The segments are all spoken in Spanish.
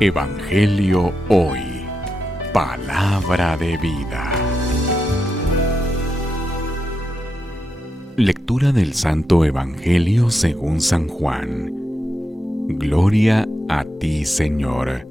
Evangelio Hoy. Palabra de vida. Lectura del Santo Evangelio según San Juan. Gloria a ti, Señor.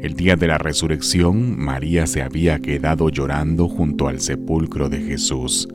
El día de la resurrección, María se había quedado llorando junto al sepulcro de Jesús.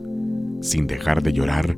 Sin dejar de llorar,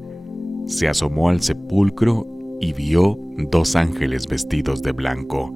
se asomó al sepulcro y vio dos ángeles vestidos de blanco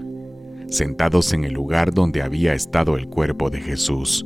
sentados en el lugar donde había estado el cuerpo de Jesús,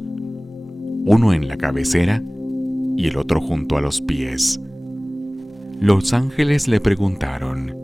uno en la cabecera y el otro junto a los pies. Los ángeles le preguntaron,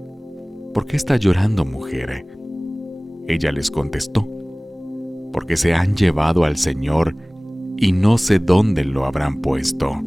¿Por qué está llorando, mujer? Ella les contestó, porque se han llevado al Señor y no sé dónde lo habrán puesto.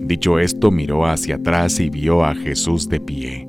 Dicho esto, miró hacia atrás y vio a Jesús de pie,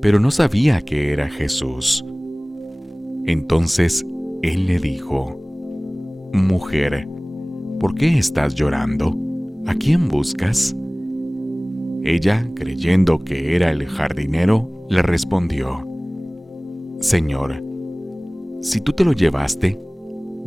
pero no sabía que era Jesús. Entonces él le dijo, Mujer, ¿por qué estás llorando? ¿A quién buscas? Ella, creyendo que era el jardinero, le respondió, Señor, si tú te lo llevaste,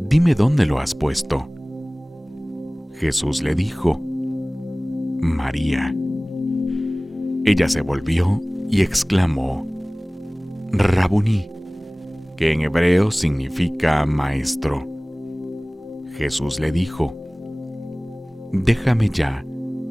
dime dónde lo has puesto. Jesús le dijo, María. Ella se volvió y exclamó, Rabuní, que en hebreo significa maestro. Jesús le dijo, Déjame ya,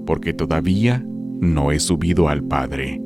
porque todavía no he subido al Padre.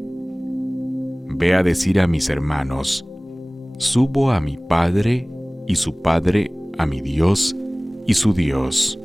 Ve a decir a mis hermanos, subo a mi Padre y su Padre, a mi Dios y su Dios.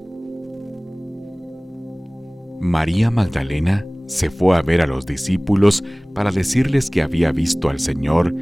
María Magdalena se fue a ver a los discípulos para decirles que había visto al Señor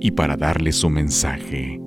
y para darle su mensaje.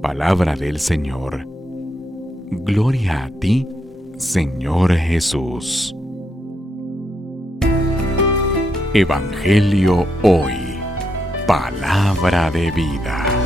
Palabra del Señor. Gloria a ti, Señor Jesús. Evangelio hoy. Palabra de vida.